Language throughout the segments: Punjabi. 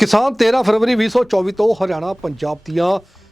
ਕਿਸਾਨ 13 ਫਰਵਰੀ 2024 ਤੋਂ ਹਰਿਆਣਾ, ਪੰਜਾਬ ਦੀਆਂ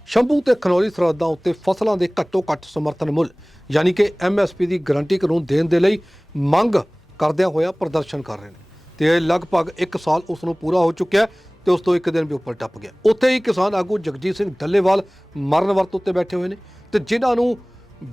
ਸ਼ੰਭੂ ਤੇ ਖਨੌਰੀ ਸਰਹੱਦਾਂ ਉੱਤੇ ਫਸਲਾਂ ਦੇ ਘੱਟੋ ਘੱਟ ਸਮਰਥਨ ਮੁੱਲ, ਯਾਨੀ ਕਿ ਐਮਐਸਪੀ ਦੀ ਗਾਰੰਟੀ ਕਾਨੂੰਨ ਦੇਣ ਦੇ ਲਈ ਮੰਗ ਕਰਦਿਆਂ ਹੋਇਆ ਪ੍ਰਦਰਸ਼ਨ ਕਰ ਰਹੇ ਨੇ। ਤੇ ਇਹ ਲਗਭਗ 1 ਸਾਲ ਉਸ ਨੂੰ ਪੂਰਾ ਹੋ ਚੁੱਕਿਆ ਹੈ ਤੇ ਉਸ ਤੋਂ ਇੱਕ ਦਿਨ ਵੀ ਉੱਪਰ ਟੱਪ ਗਿਆ ਉੱਥੇ ਹੀ ਕਿਸਾਨ ਆਗੂ ਜਗਜੀਤ ਸਿੰਘ ਡੱਲੇਵਾਲ ਮਰਨ ਵਰਤ ਉੱਤੇ ਬੈਠੇ ਹੋਏ ਨੇ ਤੇ ਜਿਨ੍ਹਾਂ ਨੂੰ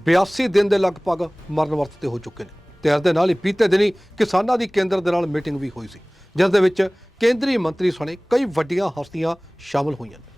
82 ਦਿਨ ਦੇ ਲਗਭਗ ਮਰਨ ਵਰਤ ਤੇ ਹੋ ਚੁੱਕੇ ਨੇ। ਤੇ ਇਸ ਦੇ ਨਾਲ ਹੀ ਬੀਤੇ ਦਿਨੀ ਕਿਸਾਨਾਂ ਦੀ ਕੇਂਦਰ ਦੇ ਨਾਲ ਮੀਟਿੰਗ ਵੀ ਹੋਈ ਸੀ। ਜਿਸ ਦੇ ਵਿੱਚ ਕੇਂਦਰੀ ਮੰਤਰੀ ਸਣੇ ਕਈ ਵੱਡੀਆਂ ਹਸਤੀਆਂ ਸ਼ਾਮਲ ਹੋਈਆਂ ਨੇ।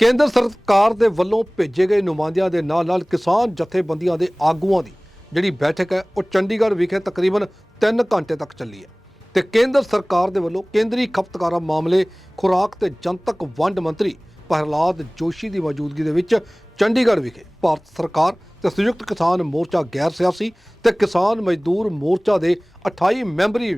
ਕੇਂਦਰ ਸਰਕਾਰ ਦੇ ਵੱਲੋਂ ਭੇਜੇ ਗਏ ਨੁਮਾਇੰਦਿਆਂ ਦੇ ਨਾਲ ਨਾਲ ਕਿਸਾਨ ਜਥੇਬੰਦੀਆਂ ਦੇ ਆਗੂਆਂ ਦੀ ਜਿਹੜੀ ਬੈਠਕ ਹੈ, ਉਹ ਚੰਡੀਗੜ੍ਹ ਵਿਖੇ ਤਕਰੀਬਨ 3 ਘੰਟੇ ਤੱਕ ਚੱਲੀ ਹੈ। ਤੇ ਕੇਂਦਰ ਸਰਕਾਰ ਦੇ ਵੱਲੋਂ ਕੇਂਦਰੀ ਖਪਤਕਾਰਾਂ ਮਾਮਲੇ, ਖੁਰਾਕ ਤੇ ਜਨਤਕ ਵੰਡ ਮੰਤਰੀ ਪ੍ਰਹਲਾਦ ਜੋਸ਼ੀ ਦੀ ਮੌਜੂਦਗੀ ਦੇ ਵਿੱਚ ਚੰਡੀਗੜ੍ਹ ਵਿਖੇ ਭਾਰਤ ਸਰਕਾਰ ਤੇ ਸੰਯੁਕਤ ਕਿਸਾਨ ਮੋਰਚਾ ਗੈਰ ਸਿਆਸੀ ਤੇ ਕਿਸਾਨ ਮਜ਼ਦੂਰ ਮੋਰਚਾ ਦੇ 28 ਮੈਂਬਰੀ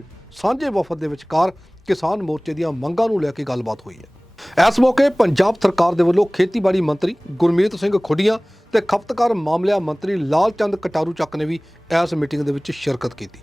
ਸਾਂਝੇ ਵਫਦ ਦੇ ਵਿਚਕਾਰ ਕਿਸਾਨ ਮੋਰਚੇ ਦੀਆਂ ਮੰਗਾਂ ਨੂੰ ਲੈ ਕੇ ਗੱਲਬਾਤ ਹੋਈ ਹੈ। ਇਸ ਮੌਕੇ ਪੰਜਾਬ ਸਰਕਾਰ ਦੇ ਵੱਲੋਂ ਖੇਤੀਬਾੜੀ ਮੰਤਰੀ ਗੁਰਮੀਤ ਸਿੰਘ ਖੁੱਡੀਆਂ ਤੇ ਖਪਤਕਾਰ ਮਾਮਲਿਆਂ ਮੰਤਰੀ ਲਾਲ ਚੰਦ ਕਟਾਰੂ ਚੱਕ ਨੇ ਵੀ ਇਸ ਮੀਟਿੰਗ ਦੇ ਵਿੱਚ ਸ਼ਿਰਕਤ ਕੀਤੀ।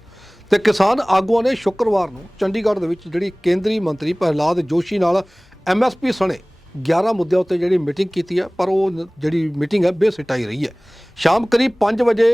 ਤੇ ਕਿਸਾਨ ਆਗੂਆਂ ਨੇ ਸ਼ੁੱਕਰਵਾਰ ਨੂੰ ਚੰਡੀਗੜ੍ਹ ਦੇ ਵਿੱਚ ਜਿਹੜੀ ਕੇਂਦਰੀ ਮੰਤਰੀ ਪ੍ਰਹਲਾਦ ਜੋਸ਼ੀ ਨਾਲ ਐਮਐਸਪੀ ਸਣੇ 11 ਮੁੱਦਿਆਂ ਉੱਤੇ ਜਿਹੜੀ ਮੀਟਿੰਗ ਕੀਤੀ ਹੈ, ਪਰ ਉਹ ਜਿਹੜੀ ਮੀਟਿੰਗ ਹੈ ਬੇਸਿੱਟਾ ਹੀ ਰਹੀ ਹੈ। ਸ਼ਾਮ ਕਰੀਬ 5 ਵਜੇ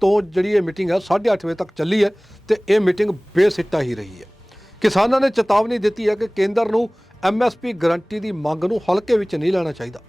ਤੋਂ ਜਿਹੜੀ ਇਹ ਮੀਟਿੰਗ ਹੈ 8:30 ਵਜੇ ਤੱਕ ਚੱਲੀ ਹੈ ਤੇ ਇਹ ਮੀਟਿੰਗ ਬੇਸਿੱਟਾ ਹੀ ਰਹੀ ਹੈ। ਕਿਸਾਨਾਂ ਨੇ ਚੇਤਾਵਨੀ ਦਿੱਤੀ ਹੈ ਕਿ ਕੇਂਦਰ ਨੂੰ ਐਮਐਸਪੀ ਗਰੰਟੀ ਦੀ ਮੰਗ ਨੂੰ ਹਲਕੇ ਵਿੱਚ ਨਹੀਂ ਲੈਣਾ ਚਾਹੀਦਾ।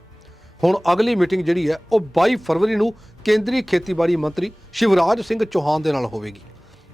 ਹੁਣ ਅਗਲੀ ਮੀਟਿੰਗ ਜਿਹੜੀ ਹੈ ਉਹ 22 ਫਰਵਰੀ ਨੂੰ ਕੇਂਦਰੀ ਖੇਤੀਬਾੜੀ ਮੰਤਰੀ ਸ਼ਿਵਰਾਜ ਸਿੰਘ ਚੌਹਾਨ ਦੇ ਨਾਲ ਹੋਵੇਗੀ।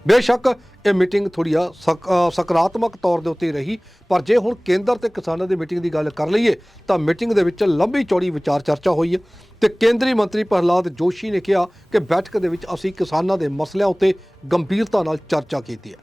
ਬੇਸ਼ੱਕ ਇਹ ਮੀਟਿੰਗ ਥੋੜੀ ਆ ਸਕ- ਸਕਾਰਾਤਮਕ ਤੌਰ ਦੇ ਉੱਤੇ ਰਹੀ, ਪਰ ਜੇ ਹੁਣ ਕੇਂਦਰ ਤੇ ਕਿਸਾਨਾਂ ਦੀ ਮੀਟਿੰਗ ਦੀ ਗੱਲ ਕਰ ਲਈਏ, ਤਾਂ ਮੀਟਿੰਗ ਦੇ ਵਿੱਚ ਲੰਬੀ ਚੌੜੀ ਵਿਚਾਰ ਚਰਚਾ ਹੋਈ ਹੈ ਤੇ ਕੇਂਦਰੀ ਮੰਤਰੀ ਪ੍ਰਹਲਾਦ ਜੋਸ਼ੀ ਨੇ ਕਿਹਾ ਕਿ ਬੈਠਕ ਦੇ ਵਿੱਚ ਅਸੀਂ ਕਿਸਾਨਾਂ ਦੇ ਮਸਲਿਆਂ ਉੱਤੇ ਗੰਭੀਰਤਾ ਨਾਲ ਚਰਚਾ ਕੀਤੀ ਹੈ।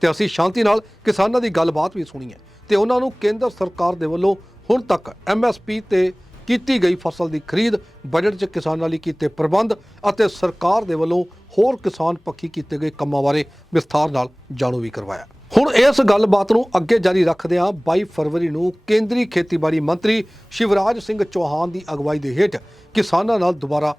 ਤੇ ਅਸੀਂ ਸ਼ਾਂਤੀ ਨਾਲ ਕਿਸਾਨਾਂ ਦੀ ਗੱਲਬਾਤ ਵੀ ਸੁਣੀ ਹੈ ਤੇ ਉਹਨਾਂ ਨੂੰ ਕੇਂਦਰ ਸਰਕਾਰ ਦੇ ਵੱਲੋਂ ਹੁਣ ਤੱਕ ਐਮਐਸਪੀ ਤੇ ਕੀਤੀ ਗਈ ਫਸਲ ਦੀ ਖਰੀਦ ਬਜਟ 'ਚ ਕਿਸਾਨਾਂ ਲਈ ਕੀਤੇ ਪ੍ਰਬੰਧ ਅਤੇ ਸਰਕਾਰ ਦੇ ਵੱਲੋਂ ਹੋਰ ਕਿਸਾਨ ਪੱਖੀ ਕੀਤੇ ਗਏ ਕੰਮਾਂ ਬਾਰੇ ਵਿਸਥਾਰ ਨਾਲ ਜਾਣੂ ਵੀ ਕਰਵਾਇਆ। ਹੁਣ ਇਸ ਗੱਲਬਾਤ ਨੂੰ ਅੱਗੇ ਜਾਰੀ ਰੱਖਦਿਆਂ 22 ਫਰਵਰੀ ਨੂੰ ਕੇਂਦਰੀ ਖੇਤੀਬਾੜੀ ਮੰਤਰੀ ਸ਼ਿਵਰਾਜ ਸਿੰਘ ਚੌਹਾਨ ਦੀ ਅਗਵਾਈ ਦੇ ਹੇਠ ਕਿਸਾਨਾਂ ਨਾਲ ਦੁਬਾਰਾ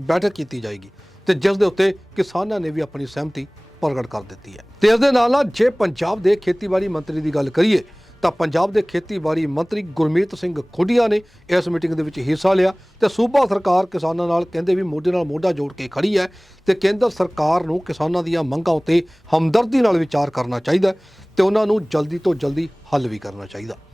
ਬੈਠਕ ਕੀਤੀ ਜਾਏਗੀ ਤੇ ਜਿਸ ਦੇ ਉੱਤੇ ਕਿਸਾਨਾਂ ਨੇ ਵੀ ਆਪਣੀ ਸਹਿਮਤੀ ਪ੍ਰਗਟ ਕਰ ਦਿੱਤੀ ਹੈ। ਤੇ ਇਸ ਦੇ ਨਾਲ ਨਾਲ ਜੇ ਪੰਜਾਬ ਦੇ ਖੇਤੀਬਾੜੀ ਮੰਤਰੀ ਦੀ ਗੱਲ ਕਰੀਏ ਤਾਂ ਪੰਜਾਬ ਦੇ ਖੇਤੀਬਾੜੀ ਮੰਤਰੀ ਗੁਰਮੀਤ ਸਿੰਘ ਖੁੱਡੀਆਂ ਨੇ ਇਸ ਮੀਟਿੰਗ ਦੇ ਵਿੱਚ ਹਿੱਸਾ ਲਿਆ ਤੇ ਸੂਬਾ ਸਰਕਾਰ ਕਿਸਾਨਾਂ ਨਾਲ ਕਹਿੰਦੇ ਵੀ ਮੋਢੇ ਨਾਲ ਮੋਢਾ ਜੋੜ ਕੇ ਖੜੀ ਹੈ ਤੇ ਕੇਂਦਰ ਸਰਕਾਰ ਨੂੰ ਕਿਸਾਨਾਂ ਦੀਆਂ ਮੰਗਾਂ ਉੱਤੇ ਹਮਦਰਦੀ ਨਾਲ ਵਿਚਾਰ ਕਰਨਾ ਚਾਹੀਦਾ ਹੈ ਤੇ ਉਹਨਾਂ ਨੂੰ ਜਲਦੀ ਤੋਂ ਜਲਦੀ ਹੱਲ ਵੀ ਕਰਨਾ ਚਾਹੀਦਾ।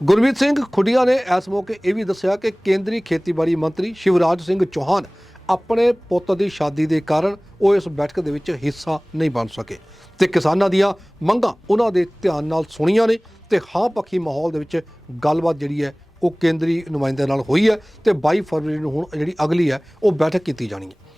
ਗੁਰਮੀਤ ਸਿੰਘ ਖੁੱਡੀਆਂ ਨੇ ਇਸ ਮੌਕੇ ਇਹ ਵੀ ਦੱਸਿਆ ਕਿ ਕੇਂਦਰੀ ਖੇਤੀਬਾੜੀ ਮੰਤਰੀ ਸ਼ਿਵਰਾਜ ਸਿੰਘ ਚੌਹਾਨ ਆਪਣੇ ਪੁੱਤ ਦੀ ਸ਼ਾਦੀ ਦੇ ਕਾਰਨ ਉਹ ਇਸ ਬੈਠਕ ਦੇ ਵਿੱਚ ਹਿੱਸਾ ਨਹੀਂ ਬਣ ਸਕੇ। ਤੇ ਕਿਸਾਨਾਂ ਦੀਆਂ ਮੰਗਾਂ ਉਹਨਾਂ ਦੇ ਧਿਆਨ ਨਾਲ ਸੁਣੀਆਂ ਨੇ ਤੇ ਹਾਂ ਪੱਖੀ ਮਾਹੌਲ ਦੇ ਵਿੱਚ ਗੱਲਬਾਤ ਜਿਹੜੀ ਹੈ ਉਹ ਕੇਂਦਰੀ ਨੁਮਾਇੰਦੇ ਨਾਲ ਹੋਈ ਹੈ ਤੇ 22 ਫਰਵਰੀ ਨੂੰ ਹੁਣ ਜਿਹੜੀ ਅਗਲੀ ਹੈ ਉਹ ਬੈਠਕ ਕੀਤੀ ਜਾਣੀ ਹੈ।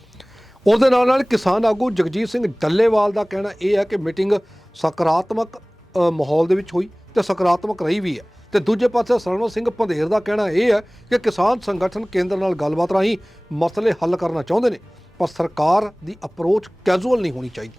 ਉਸ ਦੇ ਨਾਲ ਨਾਲ ਕਿਸਾਨ ਆਗੂ ਜਗਜੀਤ ਸਿੰਘ ਡੱਲੇਵਾਲ ਦਾ ਕਹਿਣਾ ਇਹ ਹੈ ਕਿ ਮੀਟਿੰਗ ਸਕਾਰਾਤਮਕ ਮਾਹੌਲ ਦੇ ਵਿੱਚ ਹੋਈ ਤੇ ਸਕਾਰਾਤਮਕ ਰਹੀ ਵੀ ਹੈ। ਤੇ ਦੂਜੇ ਪਾਸੇ ਸਰਵਨ ਸਿੰਘ ਪੰਧੇਰ ਦਾ ਕਹਿਣਾ ਇਹ ਹੈ ਕਿ ਕਿਸਾਨ ਸੰਗਠਨ ਕੇਂਦਰ ਨਾਲ ਗੱਲਬਾਤ ਰਾਹੀਂ ਮਸਲੇ ਹੱਲ ਕਰਨਾ ਚਾਹੁੰਦੇ ਨੇ, ਪਰ ਸਰਕਾਰ ਦੀ ਅਪਰੋਚ ਕੈਜੂਅਲ ਨਹੀਂ ਹੋਣੀ ਚਾਹੀਦੀ।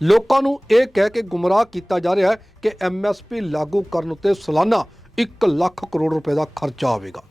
ਲੋਕਾਂ ਨੂੰ ਇਹ ਕਹਿ ਕੇ ਗੁੰਮਰਾਹ ਕੀਤਾ ਜਾ ਰਿਹਾ ਹੈ ਕਿ ਐਮਐਸਪੀ ਲਾਗੂ ਕਰਨ ਉੱਤੇ ਸਾਲਾਨਾ 1 ਲੱਖ ਕਰੋੜ ਰੁਪਏ ਦਾ ਖਰਚਾ ਆਵੇਗਾ।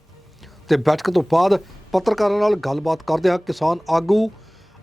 ਤੇ ਬੈਠਕ ਤੋਂ ਬਾਅਦ ਪੱਤਰਕਾਰਾਂ ਨਾਲ ਗੱਲਬਾਤ ਕਰਦਿਆਂ ਕਿਸਾਨ ਆਗੂ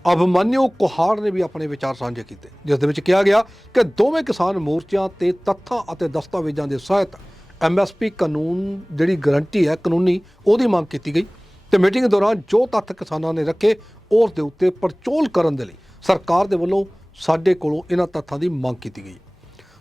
ਅਭਮਨਿਊ ਕੁਹਾੜ ਨੇ ਵੀ ਆਪਣੇ ਵਿਚਾਰ ਸਾਂਝੇ ਕੀਤੇ, ਜਿਸ ਦੇ ਵਿੱਚ ਕਿਹਾ ਗਿਆ ਕਿ ਦੋਵੇਂ ਕਿਸਾਨ ਮੋਰਚਿਆਂ ਤੇ ਤੱਥਾਂ ਅਤੇ ਦਸਤਾਵੇਜ਼ਾਂ ਦੇ ਸਹਾਇਤ ਐਮਐਸਪੀ ਕਾਨੂੰਨ ਜਿਹੜੀ ਗਾਰੰਟੀ ਹੈ ਕਾਨੂੰਨੀ, ਉਹਦੀ ਮੰਗ ਕੀਤੀ ਗਈ ਤੇ ਮੀਟਿੰਗ ਦੌਰਾਨ ਜੋ ਤੱਥ ਕਿਸਾਨਾਂ ਨੇ ਰੱਖੇ, ਉਸ ਦੇ ਉੱਤੇ ਪੜਚੋਲ ਕਰਨ ਦੇ ਲਈ ਸਰਕਾਰ ਦੇ ਵੱਲੋਂ ਸਾਡੇ ਕੋਲੋਂ ਇਹਨਾਂ ਤੱਥਾਂ ਦੀ ਮੰਗ ਕੀਤੀ ਗਈ।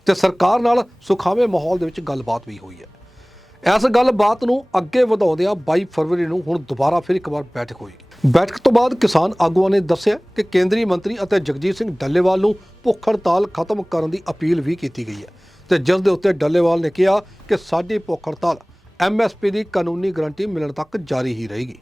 ਤੇ ਸਰਕਾਰ ਨਾਲ ਸੁਖਾਵੇਂ ਮਾਹੌਲ ਦੇ ਵਿੱਚ ਗੱਲਬਾਤ ਵੀ ਹੋਈ ਹੈ। ਇਸ ਗੱਲਬਾਤ ਨੂੰ ਅੱਗੇ ਵਧਾਉਂਦਿਆਂ 22 ਫਰਵਰੀ ਨੂੰ ਹੁਣ ਦੁਬਾਰਾ ਫਿਰ ਇੱਕ ਵਾਰ ਬੈਠਕ ਹੋਏਗੀ। ਬੈਠਕ ਤੋਂ ਬਾਅਦ ਕਿਸਾਨ ਆਗੂਆਂ ਨੇ ਦੱਸਿਆ ਕਿ ਕੇਂਦਰੀ ਮੰਤਰੀ ਅਤੇ ਜਗਜੀਤ ਸਿੰਘ ਡੱਲੇਵਾਲ ਨੂੰ ਭੁੱਖ ਹੜਤਾਲ ਖਤਮ ਕਰਨ ਦੀ ਅਪੀਲ ਵੀ ਕੀਤੀ ਗਈ ਹੈ। ਤੇ ਜਿਸ ਦੇ ਉੱਤੇ ਡੱਲੇਵਾਲ ਨੇ ਕਿਹਾ ਕਿ ਸਾਡੀ ਭੁੱਖ ਹੜਤਾਲ ਐਮਐਸਪੀ ਦੀ ਕਾਨੂੰਨੀ ਗਰੰਟੀ ਮਿਲਣ ਤੱਕ ਜਾਰੀ ਹੀ ਰਹੇਗੀ।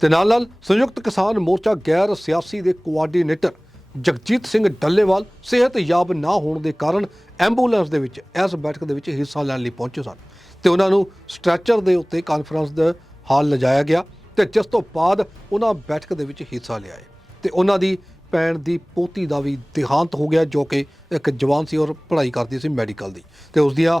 ਤੇ ਨਾਲ ਨਾਲ ਸੰਯੁਕਤ ਕਿਸਾਨ ਮੋਰਚਾ ਗੈਰ ਸਿਆਸੀ ਦੇ ਕੋਆਰਡੀਨੇਟਰ ਜਗਜੀਤ ਸਿੰਘ ਡੱਲੇਵਾਲ ਸਿਹਤਯਾਬ ਨਾ ਹੋਣ ਦੇ ਕਾਰਨ ਐਂਬੂਲੈਂਸ ਦੇ ਵਿੱਚ ਇਸ ਬੈਠਕ ਦੇ ਵਿੱਚ ਹਿੱਸਾ ਲੈਣ ਲਈ ਪਹੁੰਚੇ ਸਨ। ਤੇ ਉਹਨਾਂ ਨੂੰ ਸਟ੍ਰੈਚਰ ਦੇ ਉੱਤੇ ਕਾਨਫਰੰਸ ਦੇ ਹਾਲ ਲਿਜਾਇਆ ਗਿਆ ਤੇ ਜਿਸ ਤੋਂ ਬਾਅਦ ਉਹਨਾਂ ਬੈਠਕ ਦੇ ਵਿੱਚ ਹਿੱਸਾ ਲਿਆ ਹੈ ਤੇ ਉਹਨਾਂ ਦੀ ਭੈਣ ਦੀ ਪੋਤੀ ਦਾ ਵੀ ਦੇਹਾਂਤ ਹੋ ਗਿਆ, ਜੋ ਕਿ ਇੱਕ ਜਵਾਨ ਸੀ ਔਰ ਪੜ੍ਹਾਈ ਕਰਦੀ ਸੀ ਮੈਡੀਕਲ ਦੀ। ਤੇ ਉਸ ਦੀਆਂ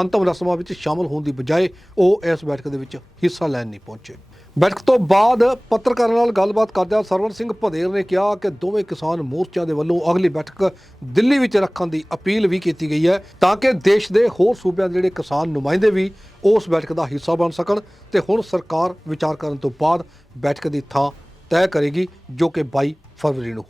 ਅੰਤਮ ਰਸਮਾਂ ਵਿੱਚ ਸ਼ਾਮਲ ਹੋਣ ਦੀ ਬਜਾਏ ਉਹ ਇਸ ਬੈਠਕ ਦੇ ਵਿੱਚ ਹਿੱਸਾ ਲੈਣ ਨਹੀਂ ਪਹੁੰਚੇ। ਬੈਠਕ ਤੋਂ ਬਾਅਦ ਪੱਤਰਕਾਰਾਂ ਨਾਲ ਗੱਲਬਾਤ ਕਰਦਿਆਂ ਸਰਵਨ ਸਿੰਘ ਭਦੇਰ ਨੇ ਕਿਹਾ ਕਿ ਦੋਵੇਂ ਕਿਸਾਨ ਮੋਰਚਿਆਂ ਦੇ ਵੱਲੋਂ ਅਗਲੀ ਬੈਠਕ ਦਿੱਲੀ ਵਿੱਚ ਰੱਖਣ ਦੀ ਅਪੀਲ ਵੀ ਕੀਤੀ ਗਈ ਹੈ, ਤਾਂ ਕਿ ਦੇਸ਼ ਦੇ ਹੋਰ ਸੂਬਿਆਂ ਦੇ ਜਿਹੜੇ ਕਿਸਾਨ ਨੁਮਾਇੰਦੇ ਵੀ ਉਸ ਬੈਠਕ ਦਾ ਹਿੱਸਾ ਬਣ ਸਕਣ। ਤੇ ਹੁਣ ਸਰਕਾਰ ਵਿਚਾਰ ਕਰਨ ਤੋਂ ਬਾਅਦ ਬੈਠਕ ਦੀ ਥਾਂ ਤੈਅ ਕਰੇਗੀ ਜੋ ਕਿ 22 ਫਰਵਰੀ ਨੂੰ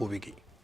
ਹੋਵੇਗੀ।